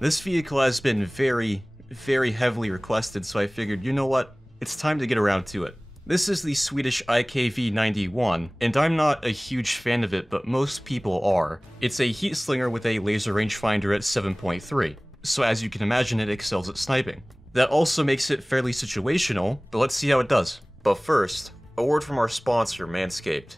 This vehicle has been very, very heavily requested, so I figured, you know what? It's time to get around to it. This is the Swedish IKV-91, and I'm not a huge fan of it, but most people are. It's a heat slinger with a laser rangefinder at 7.3, so as you can imagine it excels at sniping. That also makes it fairly situational, but let's see how it does. But first, a word from our sponsor, Manscaped.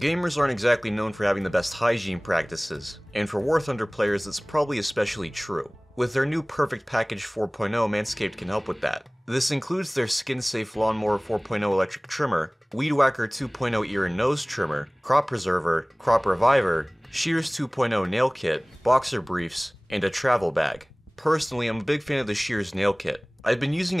Gamers aren't exactly known for having the best hygiene practices, and for War Thunder players it's probably especially true. With their new Perfect Package 4.0, Manscaped can help with that. This includes their skin-safe Lawnmower 4.0 electric trimmer, Weed Whacker 2.0 ear and nose trimmer, Crop Preserver, Crop Reviver, Shears 2.0 nail kit, boxer briefs, and a travel bag. Personally, I'm a big fan of the Shears nail kit. I've been using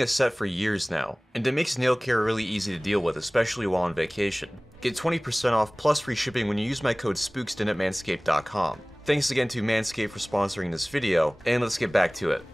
a set for years now, and it makes nail care really easy to deal with, especially while on vacation. Get 20% off plus free shipping when you use my code SPOOKSTON at manscaped.com. Thanks again to Manscaped for sponsoring this video, and let's get back to it.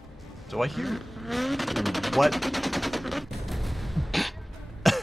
Do I hear... What?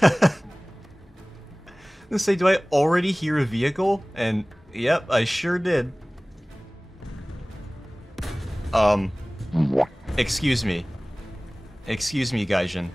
Let's say, do I already hear a vehicle? And, yep, I sure did. Um... Excuse me. Excuse me, Gaijin.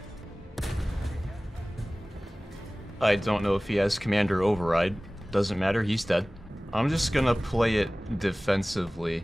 I don't know if he has Commander Override. Doesn't matter, he's dead. I'm just gonna play it defensively.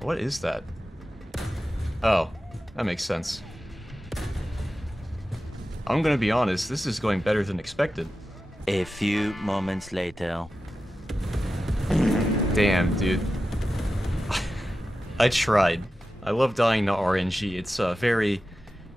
What is that? Oh, that makes sense. I'm gonna be honest, this is going better than expected. A few moments later. Damn, dude. I tried. I love dying to RNG. It's a very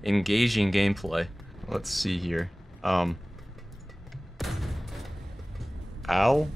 engaging gameplay. Let's see here. Um. Ow.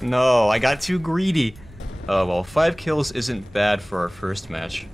No, I got too greedy. Oh, well, five kills isn't bad for our first match.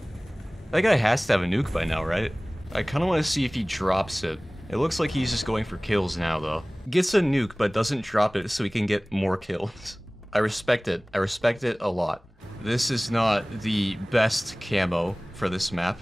That guy has to have a nuke by now, right? I kind of want to see if he drops it. It looks like he's just going for kills now, though. Gets a nuke, but doesn't drop it so he can get more kills. I respect it. I respect it a lot. This is not the best camo for this map.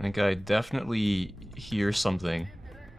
I think I definitely hear something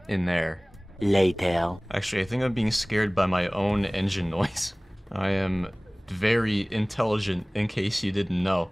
in there. Later. Actually, I think I'm being scared by my own engine noise. I am very intelligent, in case you didn't know.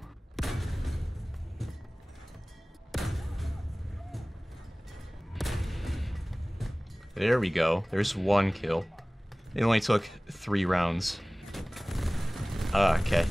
There we go. There's one kill. It only took three rounds. Ah, okay.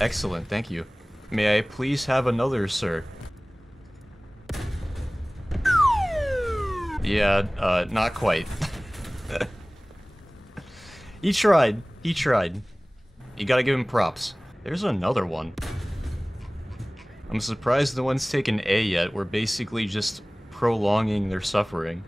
Excellent, thank you. May I please have another, sir? Yeah, uh, not quite. he tried. He tried. You gotta give him props. There's another one. I'm surprised no one's taken A yet. We're basically just prolonging their suffering.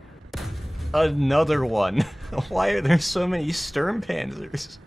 Another one. Why are there so many Sturmpanzers?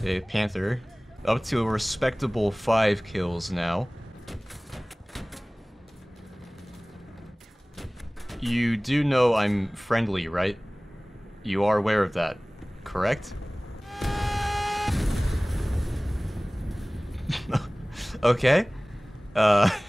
Okay, Panther. Up to a respectable five kills now. You do know I'm friendly, right? You are aware of that, correct? okay. Uh...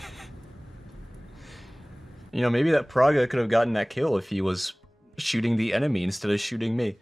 you know, maybe that Praga could have gotten that kill if he was shooting the enemy instead of shooting me.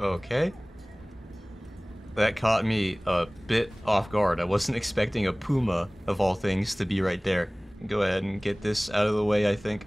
Okay. That caught me a bit off guard. I wasn't expecting a Puma, of all things, to be right there. Go ahead and get this out of the way, I think.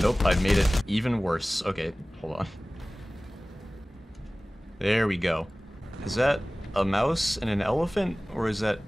Nope, I made it even worse. Okay, hold on. There we go. Is that a mouse and an elephant? Or is that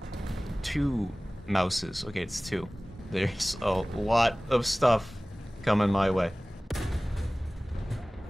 two mouses? Okay, it's two. There's a lot of stuff coming my way.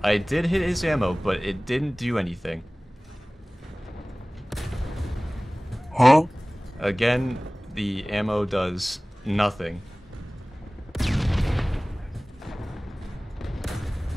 I did hit his ammo, but it didn't do anything. Huh? Again, the ammo does nothing.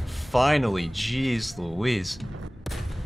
Finally, jeez Louise.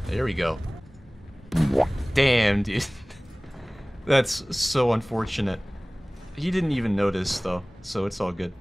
There we go. Damn, dude. That's so unfortunate. He didn't even notice, though, so it's all good.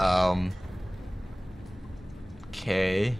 Um... Okay.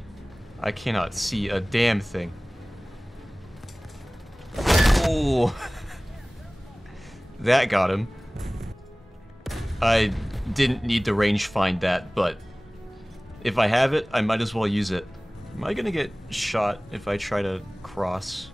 I cannot see a damn thing. Oh! that got him. I didn't need to range find that, but if I have it, I might as well use it. Am I gonna get shot if I try to cross?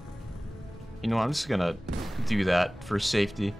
You know, I'm just gonna do that for safety.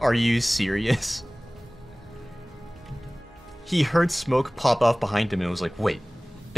Are you serious? He heard smoke pop off behind him and was like, wait,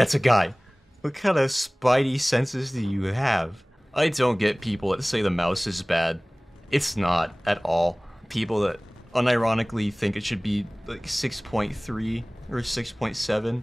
that's a guy. What kind of spidey senses do you have? I don't get people that say the mouse is bad. It's not at all. People that unironically think it should be like 6.3 or 6.7.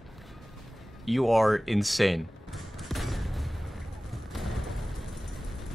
You are insane.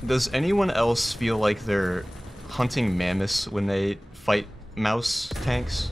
Does anyone else feel like they're hunting mammoths when they fight mouse tanks?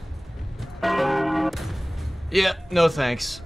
Yeah, no thanks.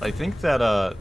I think that, uh,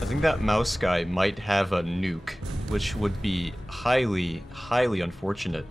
I think that mouse guy might have a nuke, which would be highly, highly unfortunate.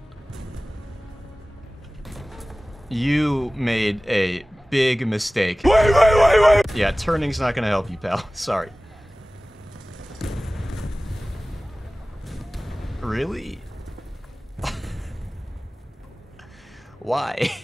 You made a big mistake. Wait, wait, wait, wait! Yeah, turning's not gonna help you, pal. Sorry. Really? Why?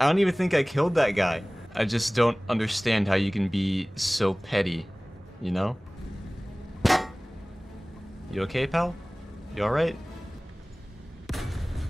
I don't even think I killed that guy. I just don't understand how you can be so petty, you know? You okay, pal? You alright?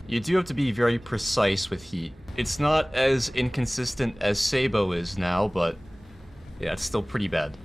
You do have to be very precise with heat. It's not as inconsistent as sabot is now, but yeah, it's still pretty bad.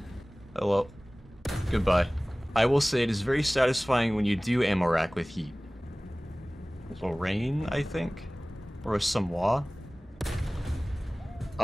Oh, Hello. Goodbye. I will say it is very satisfying when you do ammo rack with heat. Lorraine, I think? Or a SOMUA?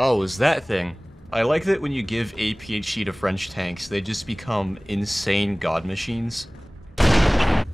Oh, is that thing? I like that when you give a PhD to French tanks, they just become insane god machines. that...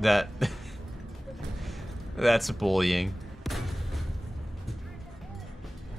That's bullying.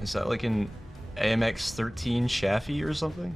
Is that like an AMX-13 Chaffee or something?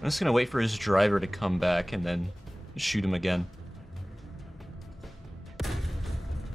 I'm just gonna wait for his driver to come back and then shoot him again.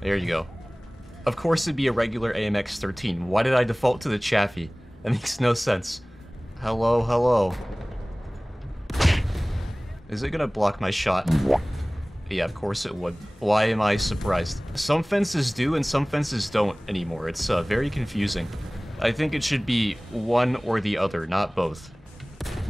There you go. Of course it'd be a regular AMX-13. Why did I default to the Chaffee? That makes no sense. Hello, hello. Is it gonna block my shot? Yeah, of course it would. Why am I surprised? Some fences do and some fences don't anymore. It's uh, very confusing. I think it should be one or the other, not both.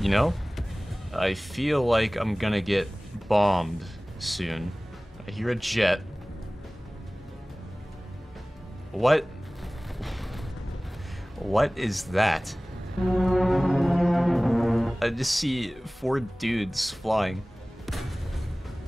You know? I feel like I'm gonna get bombed soon. I hear a jet. What? What is that? I just see four dudes flying.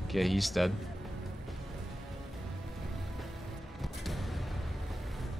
Okay, he's dead.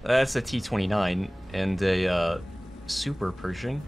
That's a T-29 and a uh, Super Pershing.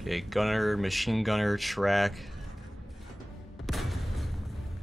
Okay, gunner, machine gunner, track.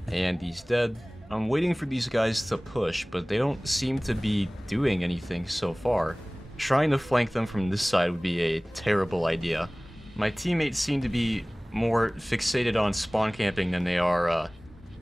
And he's dead. I'm waiting for these guys to push, but they don't seem to be doing anything so far. Trying to flank them from this side would be a terrible idea. My teammates seem to be more fixated on spawn camping than they are uh,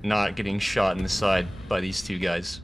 not getting shot in the side by these two guys.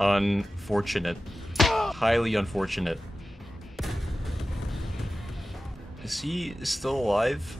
Unfortunate. Highly unfortunate. Is he still alive?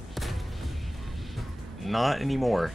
Not anymore.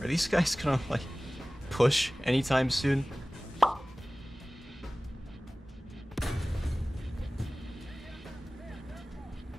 Are these guys gonna, like, push anytime soon?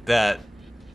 That...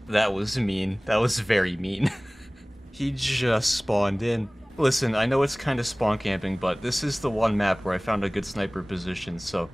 That was mean. That was very mean. he just spawned in. Listen, I know it's kind of spawn camping, but this is the one map where I found a good sniper position, so...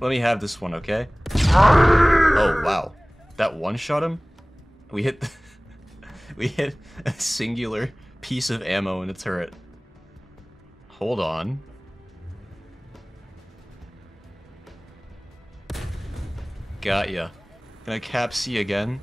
Let me have this one, okay? Oh, wow. That one-shot him? We hit... We hit a singular piece of ammo in the turret. Hold on. Got ya. Gonna cap C again.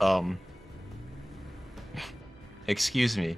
Um. Excuse me.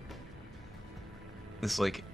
This, like,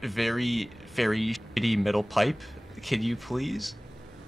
very, very shitty metal pipe. Can you please?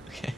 Okay.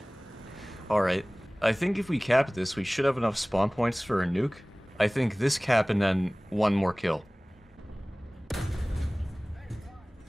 Alright. I think if we cap this, we should have enough spawn points for a nuke. I think this cap and then one more kill.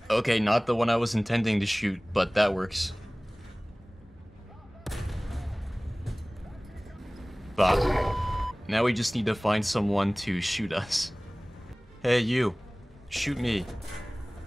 Okay, not the one I was intending to shoot, but that works. spot. Now we just need to find someone to shoot us. Hey, you. Shoot me.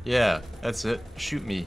Yeah, that's it. Shoot me.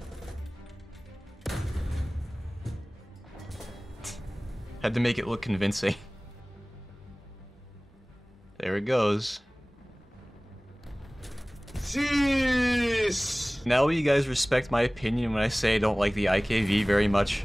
Had to make it look convincing. There it goes. Jeez! Now will you guys respect my opinion when I say I don't like the IKV very much?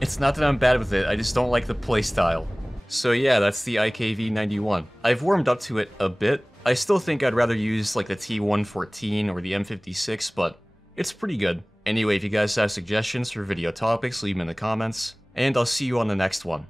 It's not that I'm bad with it, I just don't like the playstyle. So yeah, that's the IKV-91. I've warmed up to it a bit. I still think I'd rather use like the T114 or the M56, but it's pretty good. Anyway, if you guys have suggestions for video topics, leave them in the comments, and I'll see you on the next one.